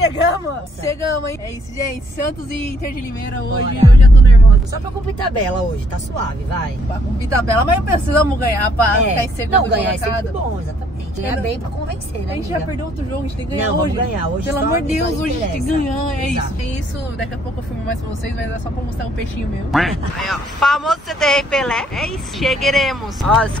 chegamos! Chegamos, hein? É isso, gente. Santos e Inter de Limeira hoje. Eu já tô nervosa. Só pra cumprir tabela hoje, tá suave, vai. Pra cumprir tabela, mas precisamos ganhar pra É. ficar em segundo Não, ganhar é colocado. sempre bom, exatamente. Ganhar bem pra convencer, né, A gente já amiga? perdeu outro jogo, a gente tem que ganhar Não, vamos hoje. ganhar. Hoje Pelo amor de Deus, hoje a gente tem que interessa. ganhar. É Exato. isso. Tem isso, daqui a pouco eu filmo mais pra vocês, mas é só pra mostrar o peixinho mesmo. Aí, ó. Famoso CTR Pelé. É isso. Chegaremos. Ó, esse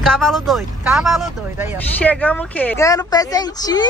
cavalo doido. Cavalo doido. Aí, ó. Chegamos o quê? Ganhando presentinho.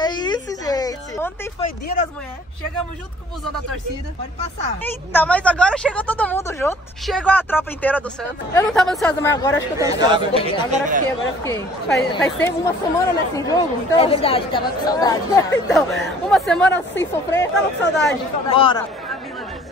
É isso, gente. Ontem foi dia das mulheres. Chegamos junto com o busão da torcida. Pode passar. Eita, mas agora chegou todo mundo junto. Chegou a tropa inteira do Santos. Eu não tava ansiosa, mas agora acho que eu tô ansiosa. Agora fiquei, agora fiquei. Faz, faz tempo, uma semana né, sem jogo. Então... É verdade, tava com saudade já. então, uma semana sem sofrer, tava com saudade. Bora.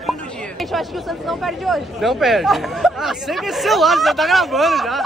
Fim do dia. Gente, eu acho que o Santos não perde hoje. Não perde. Ah, segue esse celular, já tá gravando já.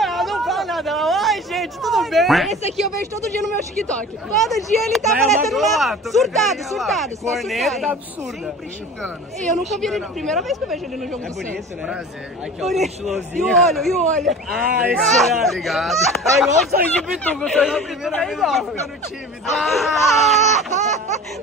Ah, nada. Oi, gente, tudo bem? Esse aqui eu vejo todo dia no meu TikTok. Todo dia ele tá Mas é aparecendo lá. Surtado, surtado. só Corneta surtado. absurda. Sempre xingando. E eu nunca vi ele. Primeira vez que eu vejo ele no jogo É do Santos. bonito, né? Prazer. Aqui, ó, Bonito. E o olho, e o olho. Ah, esse olhar. Obrigado. É igual o sorriso do Pituca. O sorriso Pituca é igual. ficando tímido. Ah!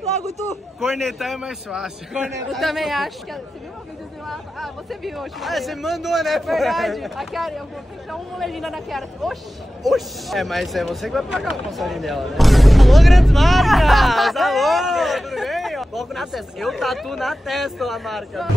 Logo tu. Cornetar é mais fácil. Eu também acho que. Você viu uma vez assim lá? Ah, você viu hoje. Ah, você mandou, né? Verdade. A Kiara, eu vou fechar uma legenda na Kiara. Oxi. Oxi. É, mas é você que vai pagar o passarinho dela, né? Alô, grandes marcas! Alô, tudo bem? Logo na testa. Eu tatuo na testa a marca.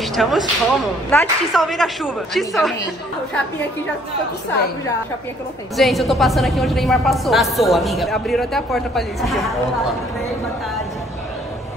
Estamos como? Nath, te salvei da chuva. Te salvei. O chapinha aqui já foi pro saco, já. O chapinha que eu não tenho. Gente, eu tô passando aqui onde o Neymar passou. Passou, amiga. Abriram até a porta pra gente.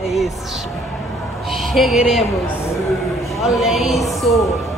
É isso. Chegaremos. Olha isso.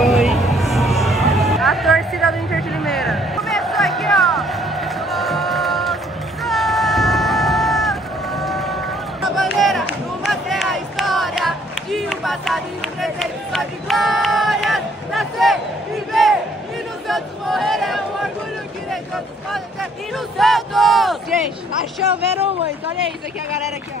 Gente, tá chovendo muito. Olha isso aqui, a galera aqui, ó.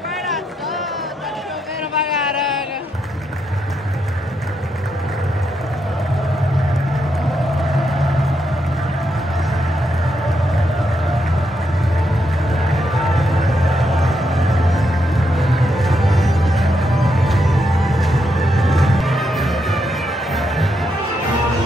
Guarda tá chovendo pra caramba.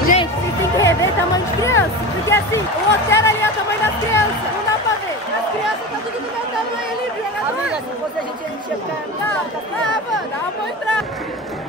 Gente, vocês têm que rever tamanho de criança. Porque assim, o hotel ali é o tamanho das crianças. Não dá pra ver. As crianças tá tudo do meu tamanho ali, jogador. Amiga, se gente ia ficar... Dá, dava, dava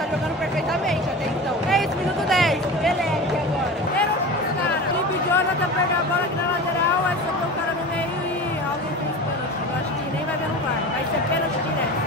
tá jogando perfeitamente até então. 10 minutos 10. Beleza, agora. Era os caras. Felipe Jonathan pega a bola aqui na lateral, aí sobrou um cara no meio e alguém fez pênalti. Eu acho que nem vai ver no VAR. Vai ser pênalti direto.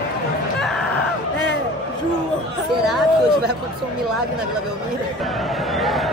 É, Ju. Será que hoje vai acontecer um milagre na Vila Belmiro?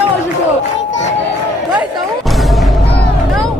O que, que vai ser hoje o jogo? 2x1? Não?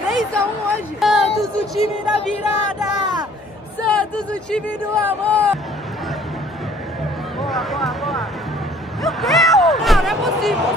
3x1 hoje. Santos, o time da virada. Santos, o time do amor. Boa, boa, boa. Meu Deus! Não, não é possível.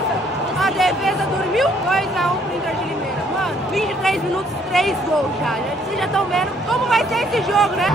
A defesa dormiu. 2x1 pro Inter de Limeira. Mano, 23 minutos, 3 gols. Já- Vocês já estão vendo como vai ser esse jogo, né?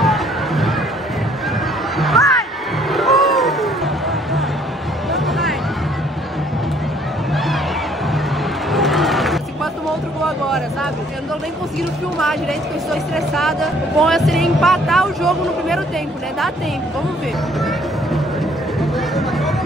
O bom é seria empatar o jogo no primeiro tempo, né? Dá tempo, vamos ver.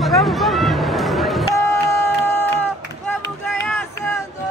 Vamos, vamos. Vamos ganhar, Santos!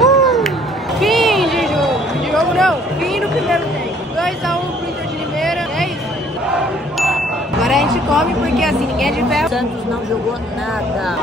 Uh! Fim de jogo. De jogo não, fim do primeiro tempo. 2x1 pro Inter de Limeira. É isso. Agora a gente come porque assim, ninguém é de ferro. Santos não jogou nada.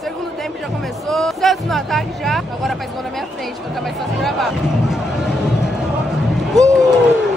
Segundo tempo já começou. Santos no ataque já. Agora faz gol na minha frente, fica mais fácil gravar. Uh!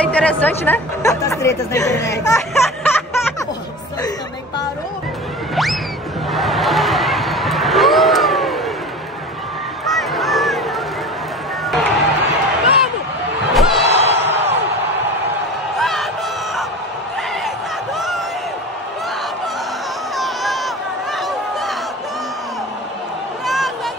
Tá interessante, né? Quantas tretas na internet. Porra, o Santos também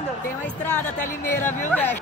quando? Tem uma estrada até Limeira, viu, velho?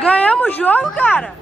Ganhamos o jogo, cara!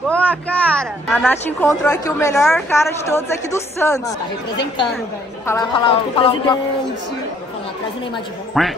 Boa, cara! A Nath encontrou aqui o melhor cara de todos aqui do Santos. Tá representando, velho. Falar, falar, falar alguma presidente. Vou falar, traz o Neymar de volta.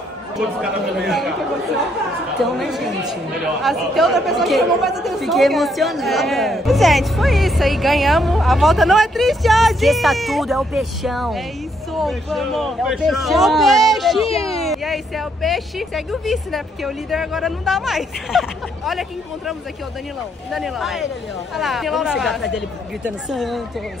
Então, né, gente? Assim, tem outra pessoa que chamou mais atenção. fiquei emocionada. É. Gente, foi isso aí. Ganhamos. A volta não é triste hoje. Esqueça tudo, é o peixão. É isso, vamos. É o É peixão. o peixe! E aí, se é o peixe, segue o vice, né? Porque o líder agora não dá mais. Olha quem encontramos aqui, ó, o Danilão. Danilão. Olha né? ele ali, ó. Olha lá, Danilão Vamos chegar atrás dele gritando Santos.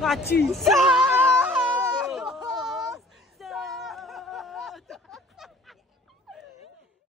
Batista!